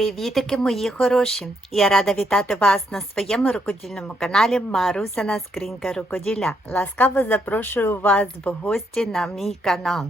Привітики, мої хороші! Я рада вітати вас на своєму рукодільному каналі Марусина Скринька Рукоділля. Ласкаво запрошую вас в гості на мій канал.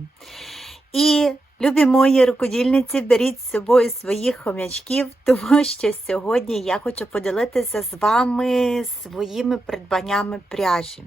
І, любі мої рукодільниці, беріть з собою своїх хомячків, тому що сьогодні я хочу поділитися з вами своїми придбаннями пряжі.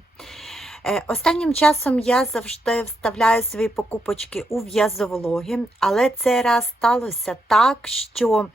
Е, Останнім часом я завжди вставляю свої покупочки у в'язовлоги, але цей раз сталося так, що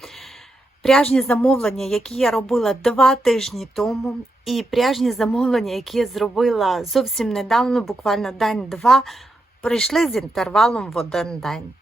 пряжні замовлення, які я робила два тижні тому, і пряжні замовлення, які я зробила зовсім недавно, буквально день-два, прийшли з інтервалом в один день.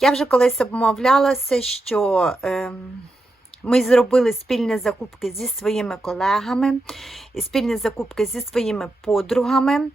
Я вже колись обмовлялася, що. ем, ми зробили спільні закупки зі своїми колегами спільні закупки зі своїми подругами.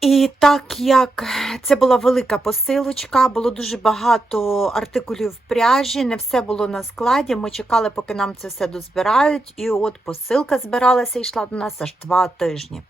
І так як це була велика посилочка, було дуже багато артикулів пряжі, не все було на складі. Ми чекали, поки нам це все дозбирають. І от посилка збиралася і йшла до нас аж два тижні.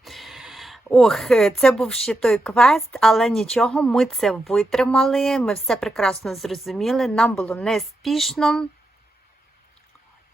Ох, це був ще той квест, але нічого, ми це витримали, ми все прекрасно зрозуміли, нам було неспішно.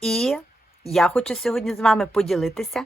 І я хочу сьогодні з вами поділитися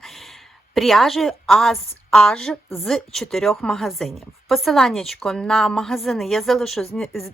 пряжею аж, аж з чотирьох магазинів. Посиланнячко на магазини я залишу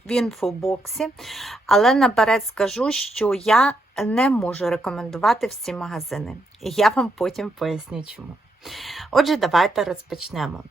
в інфобоксі, але наперед скажу, що я не можу рекомендувати всі магазини. Я вам потім поясню чому. Отже, давайте розпочнемо.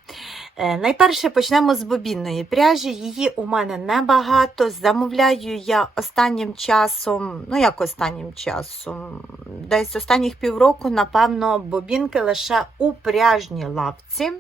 Е, Найперше почнемо з бобінної пряжі. Її у мене небагато. Замовляю я останнім часом, ну як останнім часом, десь останніх півроку, напевно, бобінки лише у пряжній лавці.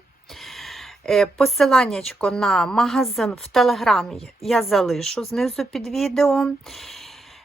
Е, Посиланнячко на магазин в Телеграмі я залишу знизу під відео.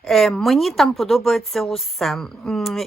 Е, Мені там подобається усе.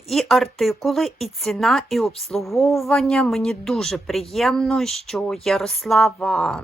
І артикули, і ціна, і обслуговування. Мені дуже приємно, що Ярослава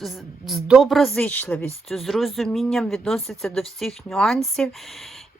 з- доброзичливістю, з розумінням відноситься до всіх нюансів.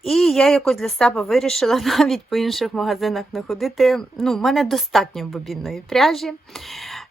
І я якось для себе вирішила навіть по інших магазинах не ходити. Ну, в мене достатньо бобінної пряжі.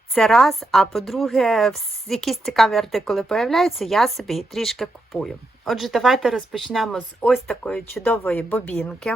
Це раз. А по-друге, якісь цікаві артикули появляються, я собі трішки купую. Отже, давайте розпочнемо з ось такої чудової бобінки.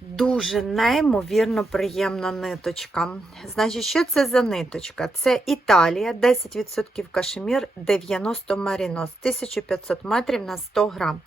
Дуже неймовірно приємна ниточка. Значить, що це за ниточка? Це Італія, 10% кашемір, 90 марінос, 1500 метрів на 100 грам.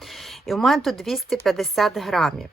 І у мене тут 250 грамів.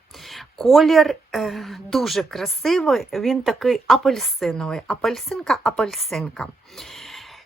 Колір е, дуже красивий, він такий апельсиновий. Апельсинка-апельсинка.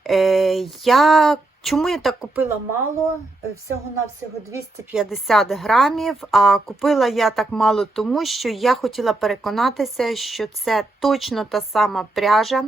Е, я Чому я так купила мало? Е, Всього-навсього 250 грамів. А купила я так мало, тому що я хотіла переконатися, що це точно та сама пряжа,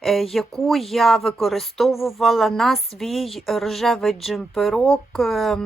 е, яку я використовувала на свій рожевий джемперок е,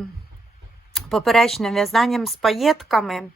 поперечним в'язанням з паєтками.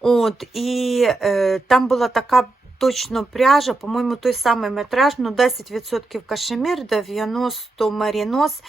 От, і е, там була така точно пряжа, по-моєму, той самий метраж, ну 10% кашемір, 90 марінос.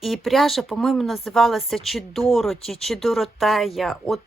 І пряжа, по-моєму, називалася чи Дороті, чи Доротея. От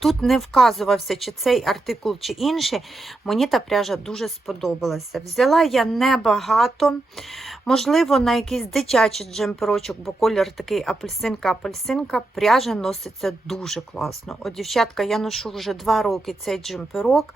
тут не вказувався, чи цей артикул, чи інший. Мені та пряжа дуже сподобалася. Взяла я небагато. Можливо, на якийсь дитячий джемперочок, бо колір такий апельсинка-апельсинка, пряжа носиться дуже класно. От, дівчатка, я ношу вже два роки цей джемперок.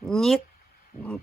Ні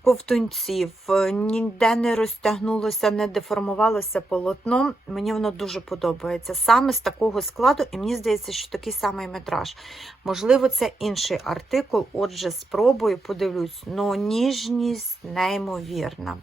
ковтунців, ніде не розтягнулося, не деформувалося полотно. Мені воно дуже подобається. Саме з такого складу, і мені здається, що такий самий метраж. Можливо, це інший артикул. Отже, спробую, подивлюсь. Ну, ніжність неймовірна.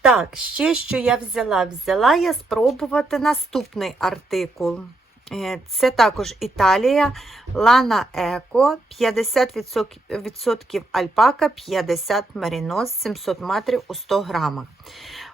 Так, ще що я взяла? Взяла я спробувати наступний артикул. Е, Це також Італія, Лана Еко, 50% альпака, 50 мерінос, 700 метрів у 100 грамах.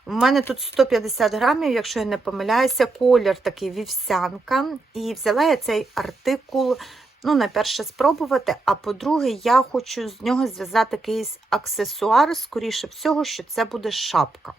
У мене тут 150 грамів, якщо я не помиляюся, колір такий вівсянка. І взяла я цей артикул, ну, найперше, спробувати, а по-друге, я хочу з нього зв'язати якийсь аксесуар, скоріше всього, що це буде шапка.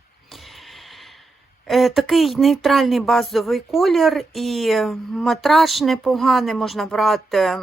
Е, Такий нейтральний базовий колір і матраж непоганий, можна брати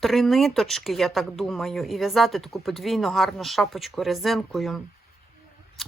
три ниточки, я так думаю, і в'язати таку подвійну гарну шапочку резинкою.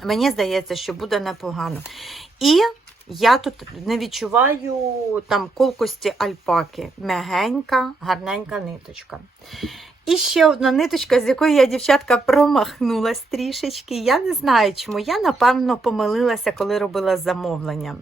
Мені здається, що буде непогано. І Я тут не відчуваю там колкості альпаки. Мягенька, гарненька ниточка. І ще одна ниточка, з якої я, дівчатка, промахнулась трішечки. Я не знаю чому. Я, напевно, помилилася, коли робила замовлення.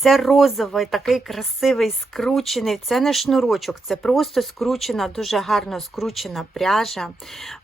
Це розовий, такий красивий, скручений. Це не шнурочок, це просто скручена, дуже гарно скручена пряжа.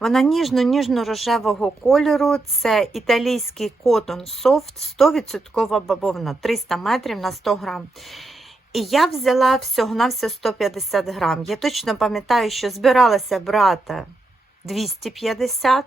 Вона ніжно-ніжно-рожевого кольору. Це італійський Cotton Soft, 100% бавовна, 300 метрів на 100 грам. І я взяла всього на все 150 грам. Я точно пам'ятаю, що збиралася брати 250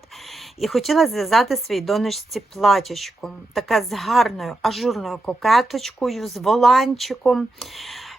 і хотіла зв'язати своїй донечці платячку. Таке з гарною ажурною кокеточкою, з воланчиком,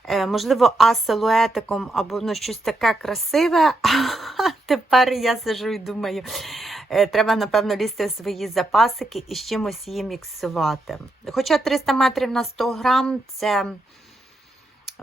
е, можливо, асилуетиком або ну, щось таке красиве. Тепер я сижу і думаю, е, треба, напевно, лізти в свої запасики і з чимось її міксувати. Хоча 300 метрів на 100 грам це.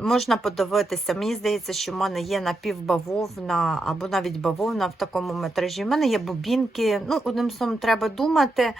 Можна подивитися, мені здається, що в мене є напівбавовна або навіть бавовна в такому метражі. У мене є бобінки. Ну, одним словом, треба думати.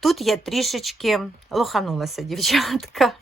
Тут я трішечки лоханулася, дівчатка.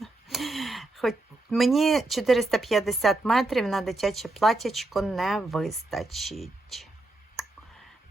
Хоч мені 450 метрів на дитяче платячко не вистачить.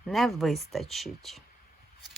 Не вистачить.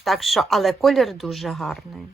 Так що, але колір дуже гарний.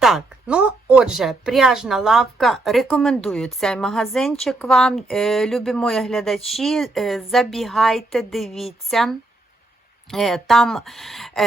Так, ну отже, пряжна лавка. Рекомендую цей магазинчик вам, е, любі мої глядачі. е, Забігайте, дивіться. Е, Там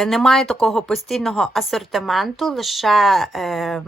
немає такого постійного асортименту, лише е,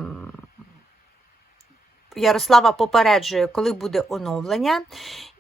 Ярослава попереджує, коли буде оновлення.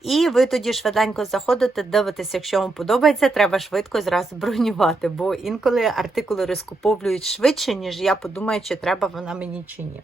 І ви тоді швиденько заходите, дивитесь, якщо вам подобається, треба швидко зразу бронювати, бо інколи артикули розкуповують швидше, ніж я подумаю, чи треба вона мені чи ні.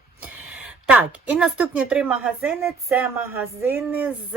Так, і наступні три магазини це магазини з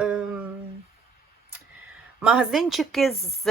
ем, магазинчики з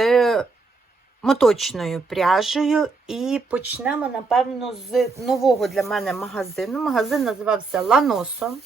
моточною пряжею. І почнемо, напевно, з нового для мене магазину. Магазин називався Ланосо.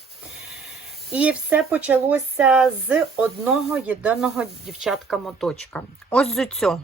І все почалося з одного єдиного дівчатка-моточка. Ось з цього.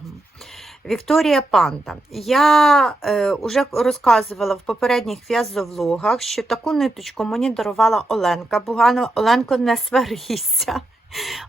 Вікторія Панда. Я е, вже розказувала в попередніх в'язовлогах, що таку ниточку мені дарувала Оленка Буганова. Оленко, не сварися.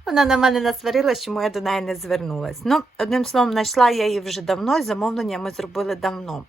Вона на мене насварила, чому я до неї не звернулась. Ну, одним словом, знайшла я її вже давно, і замовлення ми зробили давно.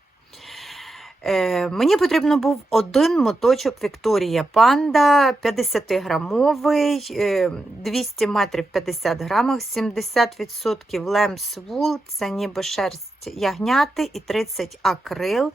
Е, мені потрібно був один моточок Вікторія Панда 50-грамовий, е, 200 метрів 50 грамах, 70% лемс вул, це ніби шерсть ягняти і 30 акрил.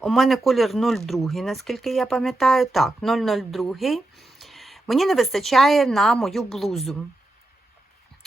У мене колір 02, наскільки я пам'ятаю. Так, 002. Мені не вистачає на мою блузу.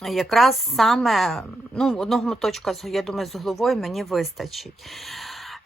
Якраз саме ну, одного моточка, я думаю, з головою мені вистачить.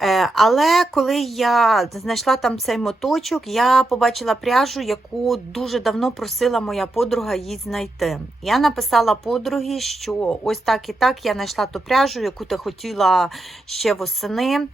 Е, Але коли я знайшла там цей моточок, я побачила пряжу, яку дуже давно просила моя подруга їй знайти. Я написала подругі, що ось так і так я знайшла ту пряжу, яку ти хотіла ще восени.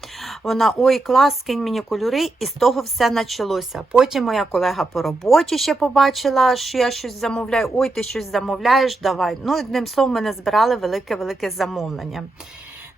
Вона ой, клас, скинь мені кольори, і з того все почалося. Потім моя колега по роботі ще побачила, що я щось замовляю. Ой, ти щось замовляєш, давай. Ну, одним словом, ми не збирали велике-велике замовлення.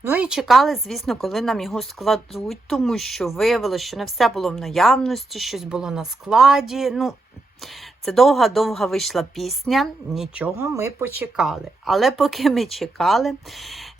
Ну і чекали, звісно, коли нам його складуть, тому що виявилося, що не все було в наявності, щось було на складі. Ну, це довга-довга вийшла пісня, нічого ми почекали. Але поки ми чекали,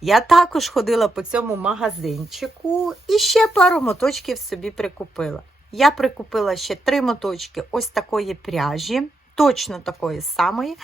я також ходила по цьому магазинчику і ще пару моточків собі прикупила. Я прикупила ще три моточки ось такої пряжі, точно такої самої,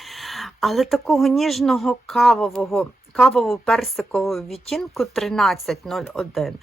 але такого ніжного кавового кавово-персикового відтінку 1301.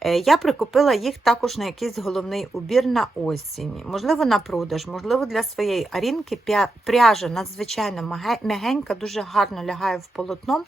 Е, Я прикупила їх також на якийсь головний убір на осінь. Можливо, на продаж, можливо, для своєї арінки пряжа надзвичайно м'ягенька, дуже гарно лягає в полотно.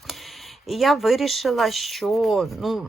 І я вирішила, що ну,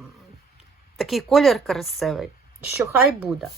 такий колір красивий, що хай буде.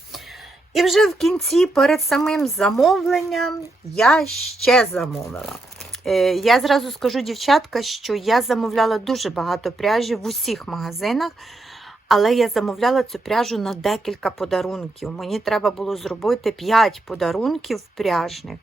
І вже в кінці, перед самим замовленням, я ще замовила. Е, Я зразу скажу, дівчатка, що я замовляла дуже багато пряжі в усіх магазинах, але я замовляла цю пряжу на декілька подарунків. Мені треба було зробити 5 подарунків пряжних.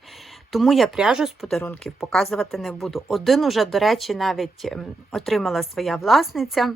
Тому я пряжу з подарунків показувати не буду. Один уже, до речі, навіть ем, отримала своя власниця,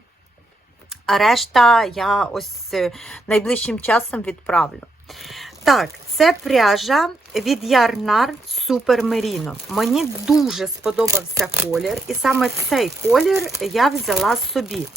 а решта я ось е, найближчим часом відправлю. Так, це пряжа від Ярнар Super Merino. Мені дуже сподобався колір, і саме цей колір я взяла собі.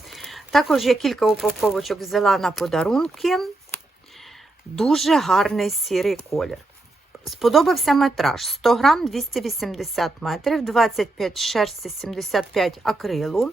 Також я кілька упаковочок взяла на подарунки. Дуже гарний сірий колір. Сподобався метраж 100 грам 280 метрів, 25 шерсті, 75 акрилу.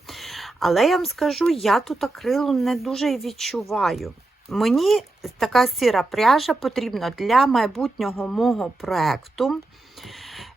Але я вам скажу, я тут акрилу не дуже відчуваю. Мені така сіра пряжа потрібна для майбутнього мого проекту.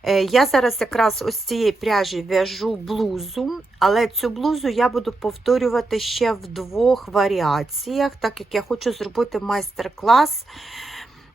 Е, Я зараз якраз ось цієї пряжі в'яжу блузу, але цю блузу я буду повторювати ще в двох варіаціях, так як я хочу зробити майстер-клас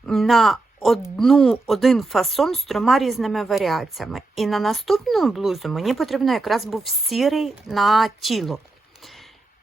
на одну, один фасон з трьома різними варіаціями. І на наступну блузу мені потрібно якраз був сірий на тіло.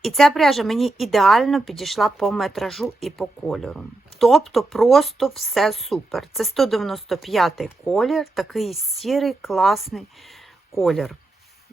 І ця пряжа мені ідеально підійшла по метражу і по кольору. Тобто просто все супер. Це 195 колір, такий сірий, класний колір.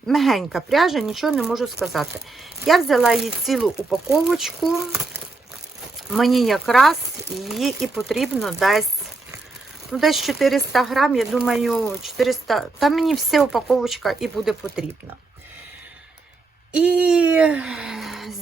Мегенька пряжа, нічого не можу сказати. Я взяла її цілу упаковочку. Мені якраз її і потрібно десь, ну, десь 400 грам, я думаю, 400, та мені вся упаковочка і буде потрібна. І,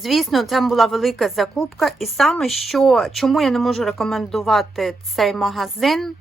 звісно, там була велика закупка. І саме що, чому я не можу рекомендувати цей магазин.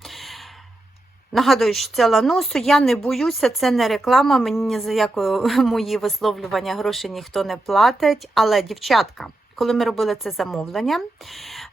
Нагадую, що це ланосу, я не боюся, це не реклама, мені ні за якої мої висловлювання грошей ніхто не платить. Але, дівчатка, коли ми робили це замовлення,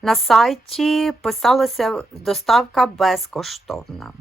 на сайті писалося доставка безкоштовна.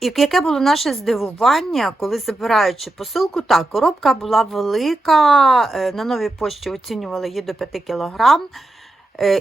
І яке було наше здивування, коли забираючи посилку, так, коробка була велика, е, на новій пошті оцінювали її до 5 кг.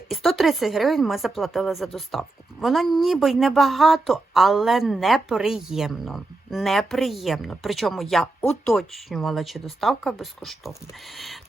І 130 гривень ми заплатили за доставку. Воно ніби й небагато, але неприємно. Неприємно. Причому я уточнювала, чи доставка безкоштовна.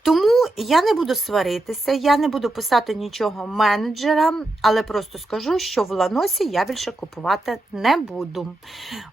Тому я не буду сваритися, я не буду писати нічого менеджерам, але просто скажу, що в ланосі я більше купувати не буду.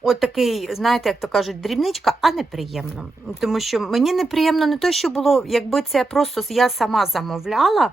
От такий, знаєте, як то кажуть, дрібничка, а неприємно. Тому що мені неприємно не те, що було, якби це просто я сама замовляла.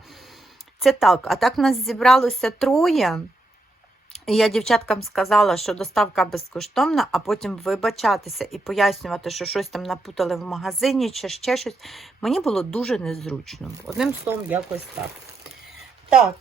Це так, а так нас зібралося троє. І я дівчаткам сказала, що доставка безкоштовна, а потім вибачатися і пояснювати, що щось там напутали в магазині чи ще щось. Мені було дуже незручно. Одним словом, якось так. Так.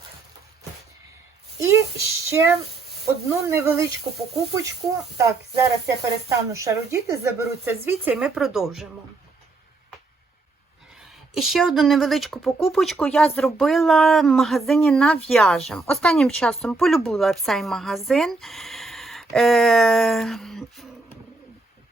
І ще одну невеличку покупочку. Так, зараз я перестану шародіти, заберу це звідси і ми продовжимо. І ще одну невеличку покупочку я зробила в магазині «Нав'яжем». Останнім часом полюбила цей магазин. Е,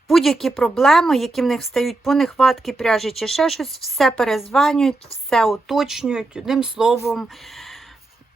Будь-які проблеми, які в них встають по нехватки пряжі чи ще щось, все перезванюють, все уточнюють. Одним словом,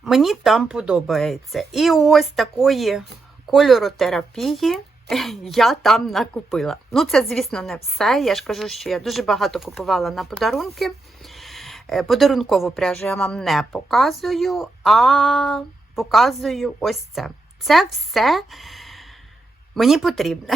мені там подобається. І ось такої кольоротерапії я там накупила. Ну, це, звісно, не все. Я ж кажу, що я дуже багато купувала на подарунки. Е, Подарункову пряжу я вам не показую, а показую ось це. Це все мені потрібно.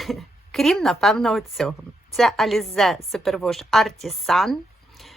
Крім, напевно, цього. Це Alize Superwash Artisan.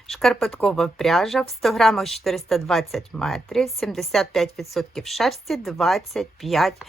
Шкарпеткова пряжа в 100 грамах 420 метрів, 75% шерсті, 25 е,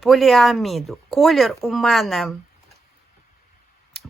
поліаміду. Колір у мене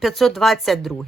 522.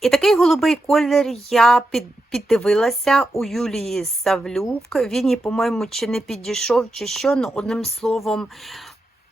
І такий голубий колір я під, піддивилася у Юлії Савлюк. Він їй, по-моєму, чи не підійшов, чи що. Ну, одним словом,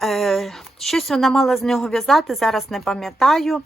е, щось вона мала з нього в'язати, зараз не пам'ятаю.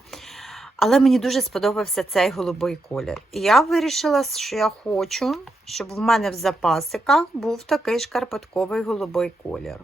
Але мені дуже сподобався цей голубий колір. І я вирішила, що я хочу, щоб в мене в запасиках був такий шкарпетковий голубий колір.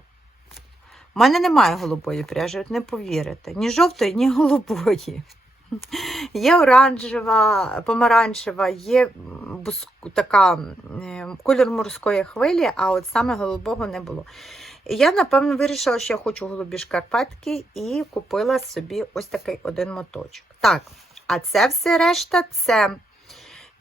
У мене немає голубої пряжі, от не повірите. Ні жовтої, ні голубої. Є оранжева, помаранчева, є така е, колір морської хвилі, а от саме голубого не було. Я, напевно, вирішила, що я хочу голубі шкарпетки і купила собі ось такий один моточок. Так, а це все решта, це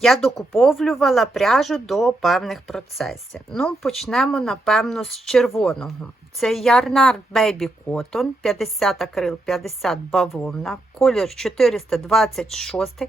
я докуповлювала пряжу до певних процесів. Ну, почнемо, напевно, з червоного. Це Ярнард Baby Cotton, 50 акрил, 50 бавовна, колір 426.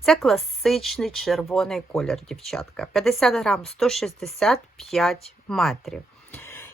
Це класичний червоний колір, дівчатка. 50 грам 165 метрів.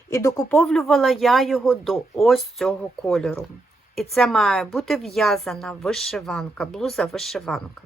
І докуповлювала я його до ось цього кольору. І це має бути в'язана вишиванка, блуза вишиванка.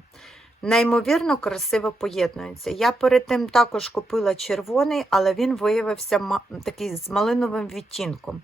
Неймовірно красиво поєднується. Я перед тим також купила червоний, але він виявився такий з малиновим відтінком.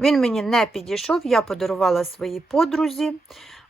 Він мені не підійшов, я подарувала своїй подрузі,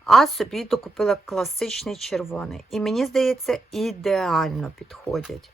а собі докупила класичний червоний. І мені здається, ідеально підходять.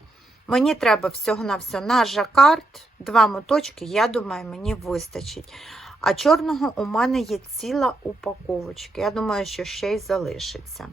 Мені треба всього-навсього на жакард, два моточки, я думаю, мені вистачить. А чорного у мене є ціла упаковочка. Я думаю, що ще й залишиться.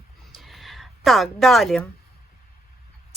Так, далі.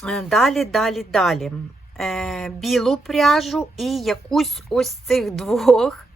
Е, Далі, далі, далі. Е, білу пряжу і якусь ось цих двох.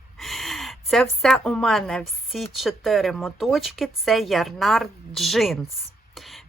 Це все у мене всі чотири моточки. Це Ярнар Джинс.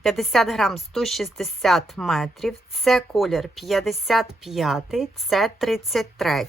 50 грам 160 метрів. Це колір 55, це 33,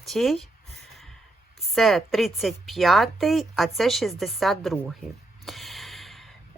це 35, а це 62.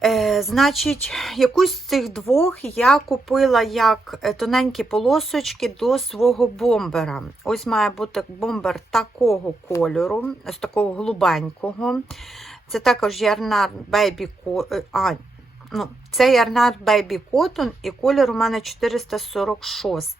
Е, значить, якусь з цих двох я купила як е, тоненькі полосочки до свого бомбера. Ось має бути бомбер такого кольору, з такого голубенького. Це також Ярнар Baby Co- а, ну, це Ярнар Baby Cotton і колір у мене 446.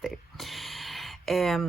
Е,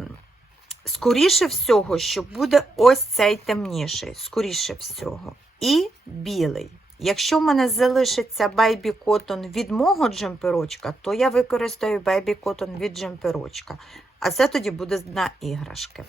скоріше всього, що буде ось цей темніший. Скоріше всього. І білий. Якщо в мене залишиться Baby Cotton від мого джемперочка, то я використаю Baby Cotton від джемперочка. А це тоді буде на іграшки.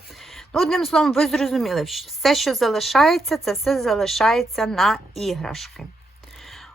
Ну, одним словом, ви зрозуміли, все, що залишається, це все залишається на іграшки.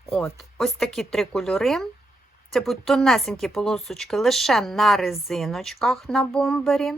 От, ось такі три кольори. Це будуть тонесенькі полосочки лише на резиночках на бомбері.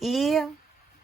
І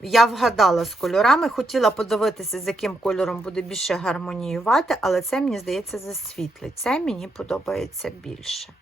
я вгадала з кольорами, хотіла подивитися, з яким кольором буде більше гармоніювати, але це, мені здається, засвітлий. Це мені подобається більше.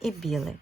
І білий.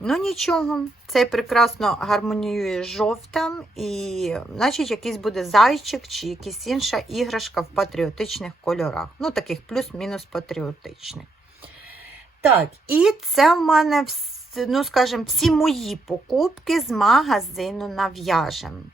Ну нічого, цей прекрасно гармоніює з жовтим, і, значить, якийсь буде зайчик чи якась інша іграшка в патріотичних кольорах. Ну, таких плюс-мінус патріотичних. Так, і це в мене, вс- ну, скажімо, всі мої покупки з магазину нав'яжем.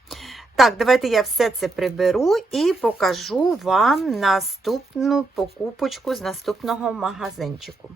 Так, давайте я все це приберу і покажу вам наступну покупочку з наступного магазинчику.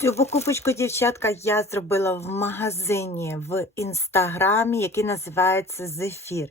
Цю покупочку, дівчатка, я зробила в магазині в інстаграмі, який називається Зефір.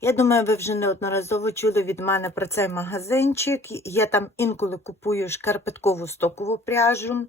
Я думаю, ви вже неодноразово чули від мене про цей магазинчик. Я там інколи купую шкарпеткову стокову пряжу,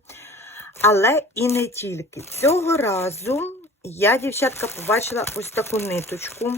але і не тільки. Цього разу я, дівчатка, побачила ось таку ниточку.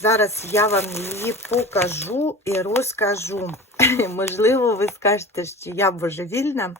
Зараз я вам її покажу і розкажу. Можливо, ви скажете, що я божевільна.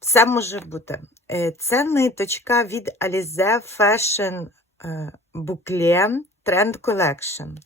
Все може бути. Е, Це ниточка від Alize Fashion е, Boucle Trend Collection.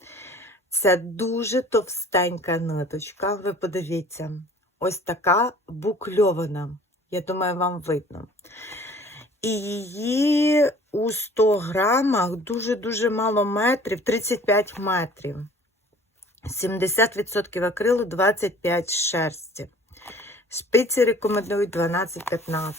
Це дуже товстенька ниточка. Ви подивіться, ось така букльована. Я думаю, вам видно. І її у 100 грамах дуже-дуже мало метрів, 35 метрів. 70% акрилу, 25 шерсті. Шпиці рекомендують 12-15.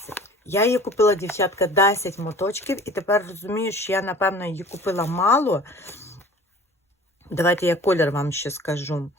Я її купила, дівчатка, 10 моточків, і тепер розумію, що я, напевно, її купила мало. Давайте я колір вам ще скажу.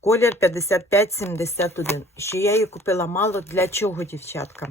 Колір 55-71. Що я її купила мало для чого, дівчатка?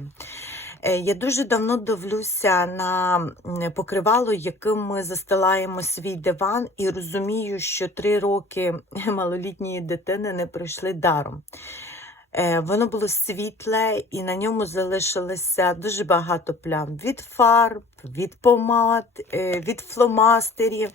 Е, Я дуже давно дивлюся на покривало, яким ми застилаємо свій диван, і розумію, що три роки малолітньої дитини не пройшли даром. Е, Воно було світле, і на ньому залишилося дуже багато плям від фарб, від помад, е, від фломастерів.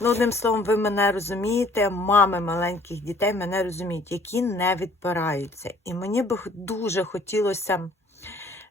Ну, одним словом, ви мене розумієте, мами маленьких дітей мене розуміють, які не відпираються. І мені би дуже хотілося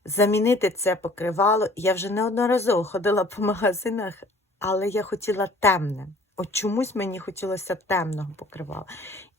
замінити це покривало. Я вже неодноразово ходила по магазинах, але я хотіла темне. От чомусь мені хотілося темного покривала.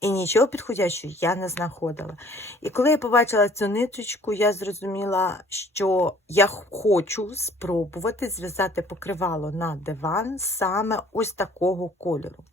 І нічого підходящого я не знаходила. І коли я побачила цю ниточку, я зрозуміла, що я хочу спробувати зв'язати покривало на диван саме ось такого кольору.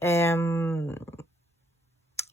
Ем,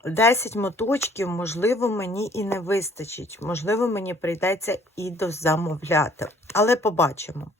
10 моточків, можливо, мені і не вистачить. Можливо, мені прийдеться і дозамовляти. Але побачимо.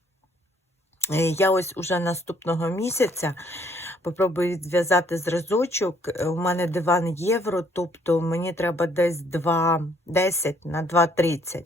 Е, Я ось уже наступного місяця попробую відв'язати зразочок. Е, У мене диван євро, тобто мені треба десь 2,10 на 2,30.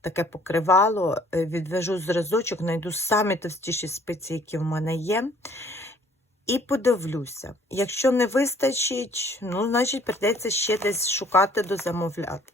Таке покривало. Е, Відв'яжу зразочок, знайду самі товстіші спиці, які в мене є. І подивлюся. Якщо не вистачить, ну, значить, прийдеться ще десь шукати дозамовляти.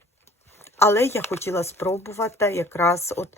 Але я хотіла спробувати якраз от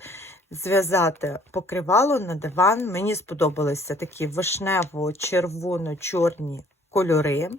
зв'язати покривало на диван. Мені сподобалися такі вишнево-червоно-чорні кольори.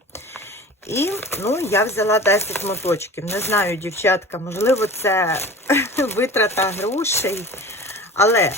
І ну, я взяла 10 моточків. Не знаю, дівчатка, можливо, це витрата грошей. Але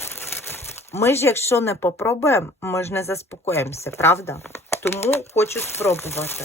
ми ж, якщо не попробуємо, ми ж не заспокоїмося, правда? Тому хочу спробувати.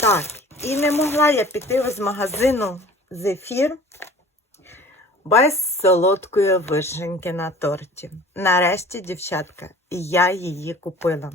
Так, і не могла я піти з магазину зефір без солодкої вишеньки на торті. Нарешті, дівчатка, і я її купила.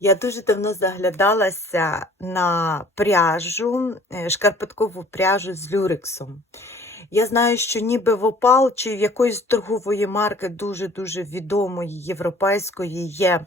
Я дуже давно заглядалася на пряжу, е, шкарпеткову пряжу з люрексом. Я знаю, що ніби в Опал чи в якоїсь торгової марки дуже-дуже відомої європейської є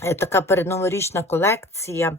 така передноворічна колекція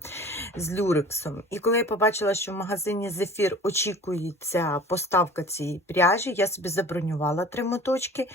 з люрексом. І коли я побачила, що в магазині Зефір очікується поставка цієї пряжі, я собі забронювала три моточки.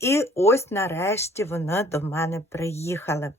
І ось нарешті вони до мене приїхали.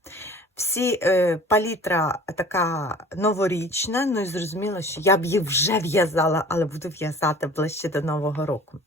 Всі е, палітра така новорічна, ну і зрозуміло, що я б її вже в'язала, але буду в'язати ближче до Нового року.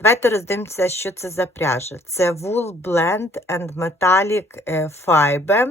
Давайте роздивимося, що це за пряжа. Це Wool Blend and Metallic е, Fiber,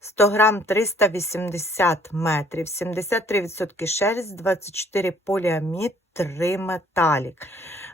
100 грам 380 метрів, 73% шерсть, 24 поліамід, 3 металік.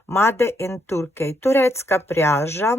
Made in Turkey. Турецька пряжа.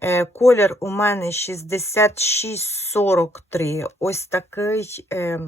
Е, Колір у мене 6643. Ось такий, е,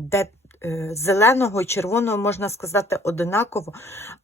де е, зеленого і червоного, можна сказати, одинаково.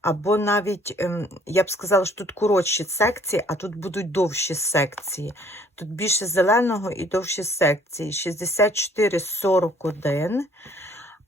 Або навіть, ем, я б сказала, що тут коротші секції, а тут будуть довші секції. Тут більше зеленого і довші секції. 6441.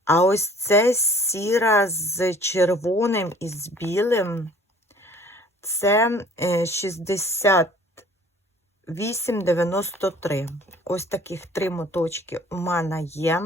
А ось це сіра з червоним і з білим. Це е, 68,93. Ось таких три моточки у мене є.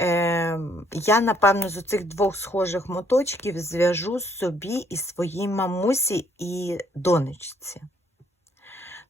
Е, я, напевно, з цих двох схожих моточків зв'яжу собі і своїй мамусі і донечці.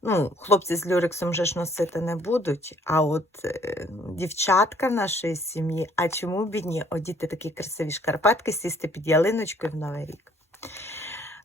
Ну, хлопці з люрексом вже ж носити не будуть, а от е, дівчатка нашої сім'ї, а чому б ні, одіти такі красиві шкарпетки, сісти під ялиночкою в Новий рік.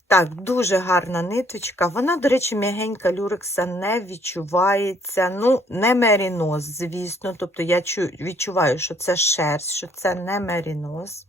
Так, дуже гарна ниточка. Вона, до речі, м'ягенька люрекса не відчувається. Ну, не мерінос, звісно. Тобто я відчуваю, що це шерсть, що це не мерінос.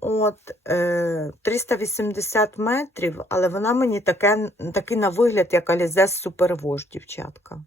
От, е, 380 метрів, але вона мені таке, такий на вигляд, як Alize Супервош, дівчатка.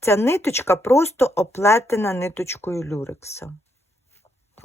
Ця ниточка просто оплетена ниточкою люрекса.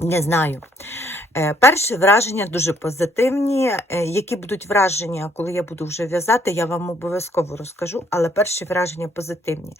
Не знаю. Е, Перші враження дуже позитивні. Е, Які будуть враження, коли я буду вже в'язати, я вам обов'язково розкажу, але перші враження позитивні.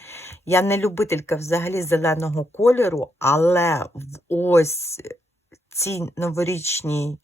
Я не любителька взагалі зеленого кольору, але в ось цій новорічній,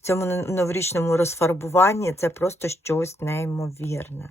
цьому новорічному розфарбуванні це просто щось неймовірне.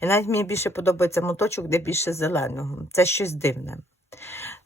І навіть мені більше подобається моточок, де більше зеленого. Це щось дивне.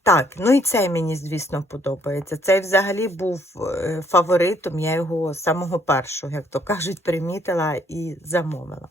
Так, ну і цей мені, звісно, подобається. Цей взагалі був е, фаворитом, я його самого першого, як то кажуть, примітила і замовила.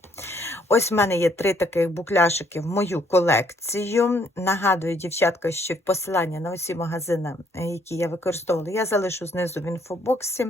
Ось в мене є три таких букляшики в мою колекцію. Нагадую, дівчатка, що посилання на усі магазини, е, які я використовувала, я залишу знизу в інфобоксі.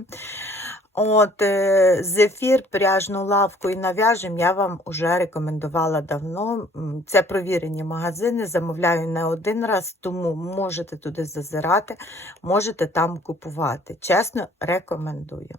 От, е, зефір, пряжну лавку і нав'яжем я вам вже рекомендувала давно. Це провірені магазини, замовляю не один раз, тому можете туди зазирати, можете там купувати. Чесно, рекомендую.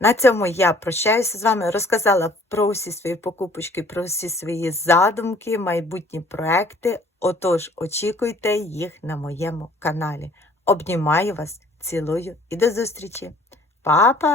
На цьому я прощаюся з вами. Розказала про усі свої покупочки, про всі свої задумки, майбутні проекти. Отож, очікуйте їх на моєму каналі. Обнімаю вас, цілую і до зустрічі. Па-па!